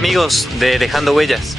amigos de Dejando Huellas?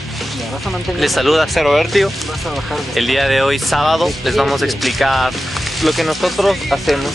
Les saluda Cero Vértigo. El día de hoy, sábado, les vamos a explicar lo que nosotros hacemos.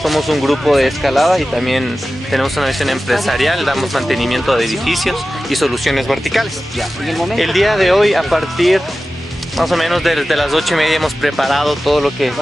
Somos un grupo de escalada y también tenemos una visión empresarial, damos mantenimiento de edificios y soluciones verticales. El día de hoy, a partir más o menos desde las 8 y media hemos preparado todo lo que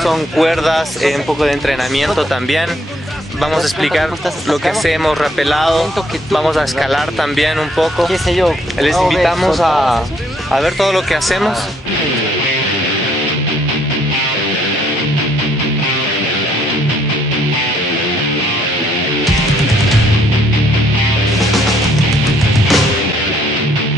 son cuerdas, eh, un poco de entrenamiento también. Vamos a explicar lo que hacemos, rapelado, vamos a escalar también un poco. Les invitamos a, a ver todo lo que hacemos.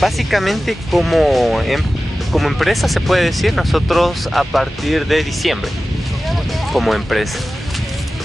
Básicamente como, em- como empresa se puede decir, nosotros a partir de diciembre, como empresa.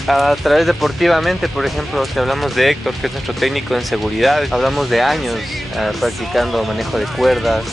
A través deportivamente, por ejemplo, si hablamos de Héctor, que es nuestro técnico en seguridad, hablamos de años eh, practicando manejo de cuerdas.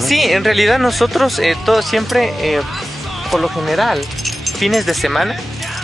Sí, en realidad nosotros eh, todo siempre, eh, por lo general, fines de semana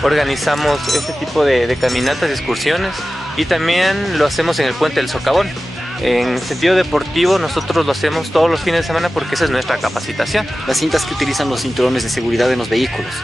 organizamos este tipo de, de caminatas y excursiones y también lo hacemos en el puente del Socavón. En sentido deportivo nosotros lo hacemos todos los fines de semana porque esa es nuestra capacitación. las cintas que utilizan los cinturones de seguridad en los vehículos.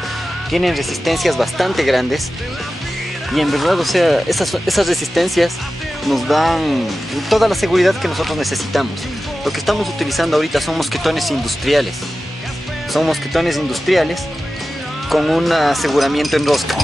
Tienen resistencias bastante grandes y en verdad, o sea, esas, esas resistencias nos dan toda la seguridad que nosotros necesitamos. Lo que estamos utilizando ahorita son mosquetones industriales. Son mosquetones industriales con un aseguramiento en rosca.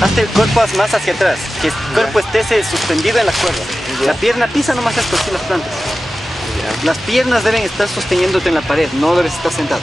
Hazte el cuerpo más hacia atrás, que el cuerpo esté suspendido en la cuerda. La pierna pisa nomás esto, aquí las plantas. Las piernas deben estar sosteniéndote en la pared, no debes estar sentado.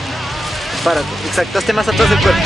Párate, exacto, hazte más atrás del cuerpo.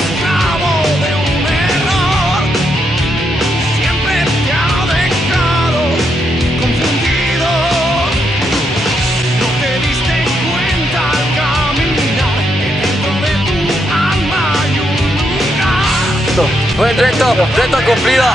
Buen reto, reto cumplido.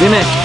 Dime.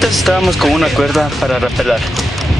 Antes estábamos con una cuerda para rapelar.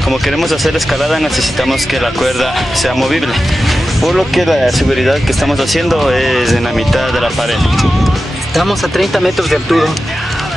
Como queremos hacer escalada necesitamos que la cuerda sea movible. Por lo que la seguridad que estamos haciendo es en la mitad de la pared. Estamos a 30 metros de altura,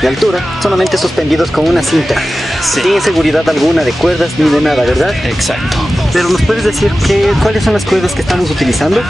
de altura, solamente suspendidos con una cinta. Sí. Sin seguridad alguna de cuerdas ni de nada, ¿verdad? Exacto. Pero ¿nos puedes decir qué, cuáles son las cuerdas que estamos utilizando?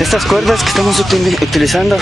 Estas cuerdas que estamos util- utilizando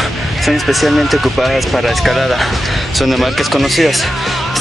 son especialmente ocupadas para escalada. Son de marcas conocidas.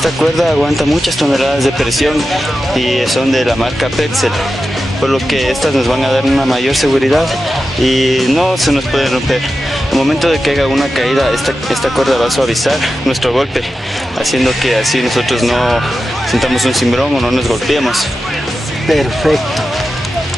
Esta cuerda aguanta muchas toneladas de presión y son de la marca Pexel. Por lo que estas nos van a dar una mayor seguridad y no se nos puede romper. Al momento de que haga una caída, esta, esta cuerda va a suavizar nuestro golpe, haciendo que así nosotros no sintamos un cimbrón o no nos golpeemos. Perfecto.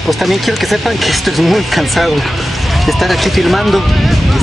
Pues también quiero que sepan que esto es muy cansado. Estar aquí filmando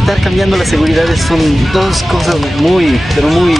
estar cambiando las seguridades son dos cosas muy, pero muy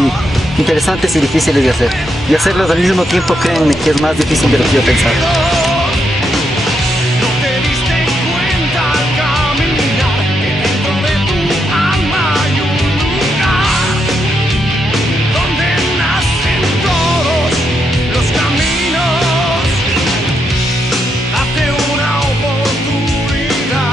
interesantes y difíciles de hacer. Y hacerlas al mismo tiempo, créanme que es más difícil de lo que yo pensaba.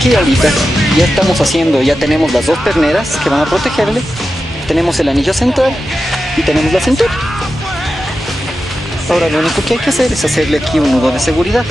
Aquí ahorita ya estamos haciendo, ya tenemos las dos perneras que van a protegerle, tenemos el anillo central y tenemos la cintura. Ahora lo único que hay que hacer es hacerle aquí un nudo de seguridad.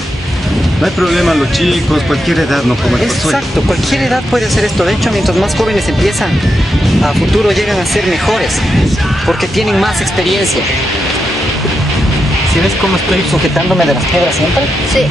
No hay problema, los chicos, cualquier edad, no como el. Exacto, cualquier edad puede hacer esto. De hecho, mientras más jóvenes empiezan, a futuro llegan a ser mejores, porque tienen más experiencia. ¿Sí ves cómo estoy sujetándome de las piedras siempre? Sí.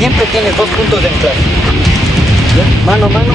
Siempre tienes dos puntos de anclaje. ¿Ya? Mano, mano.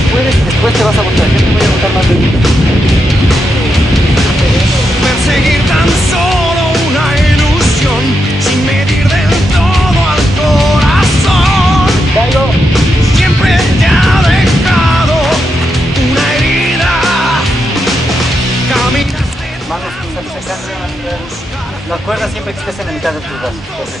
Mitad de brazos.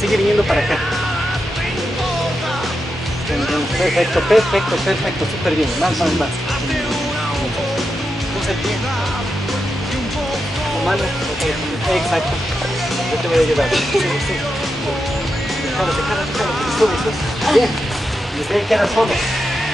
Sigue viniendo para acá. Perfecto, perfecto, perfecto, súper bien. Más, más, más. Puse pie. Tu mano. Exacto. Yo te voy a ayudar. Sube, sube. Jálate, jálate, jálate. Sube, sube. Bien. Ahí queda solo.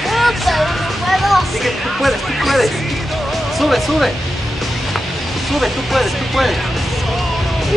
Puta, no puedo. Sigue, tú puedes, tú puedes. Sube, sube. Sube, tú puedes, tú puedes.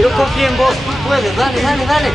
Yo confío en vos, tú puedes. Dale, dale, dale.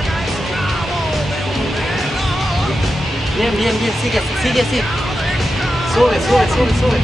Bien, bien, bien. Sigue así, sigue así. Sube, sube, sube, sube.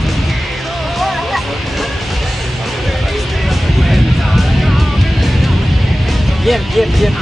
Bien, bien, bien, bien.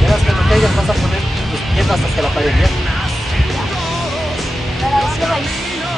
Verás que no caigas, vas a poner tus piernas hacia la pared, voy.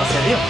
Hacia arriba.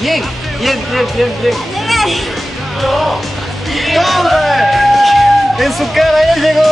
Bien, bien, bien, bien, bien. ¡Hombre! En su cara él llegó.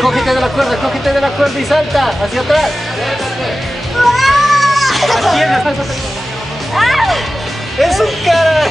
Cógete de la cuerda, cógete de la cuerda y salta hacia atrás. Las piernas. En su cara.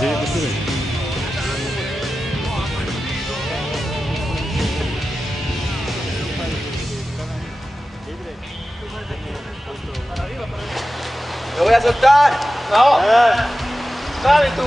¡Lo voy a soltar! ¡No! ¡Dale tú!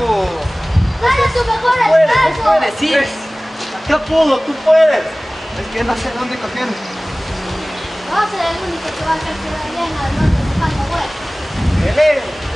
Dale tu mejor Puedes, tú puedes, sí. Acá pudo, tú puedes. Es que no sé dónde coger. No va a ser el único que va a hacer quedar bien al norte buscando huevo.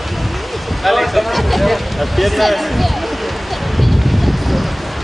Dale. Las piernas.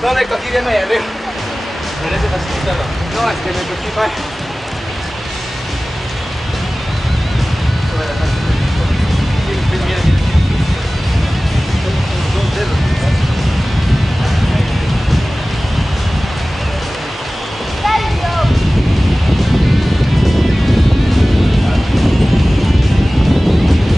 No le cogí bien ahí arriba. Parece facilitado. No, es que le cogí mal.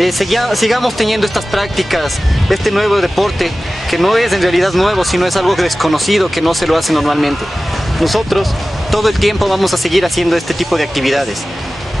Eh, siga- sigamos teniendo estas prácticas, este nuevo deporte, que no es en realidad nuevo, sino es algo desconocido que no se lo hace normalmente. Nosotros todo el tiempo vamos a seguir haciendo este tipo de actividades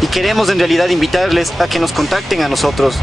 y queremos en realidad invitarles a que nos contacten a nosotros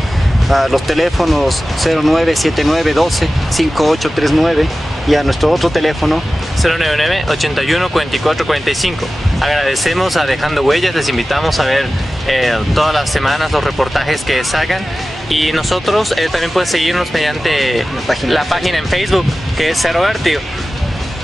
a los teléfonos 0979125839 y a nuestro otro teléfono 099 81 44 45. Agradecemos a Dejando Huellas, les invitamos a ver eh, todas las semanas los reportajes que sacan y nosotros eh, también pueden seguirnos mediante página. la página en Facebook que es Cero Vértigo.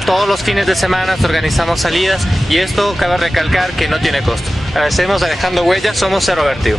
Todos los fines de semana organizamos salidas y esto cabe recalcar que no tiene costo. Agradecemos a Dejando Huellas, somos Cero Vértigo.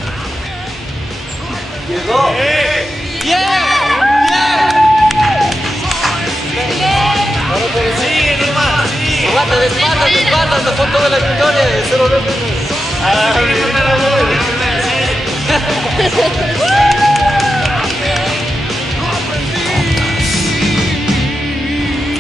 Aguanta de espaldas, de espaldas, la foto de la victoria de cero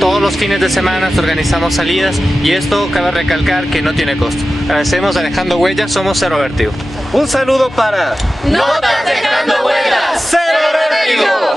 Todos los fines de semana organizamos salidas y esto cabe recalcar que no tiene costo. Agradecemos a Dejando Huellas, somos Cero Vértigo. un saludo para ¡Notas Dejando Huellas! Cero Vértigo.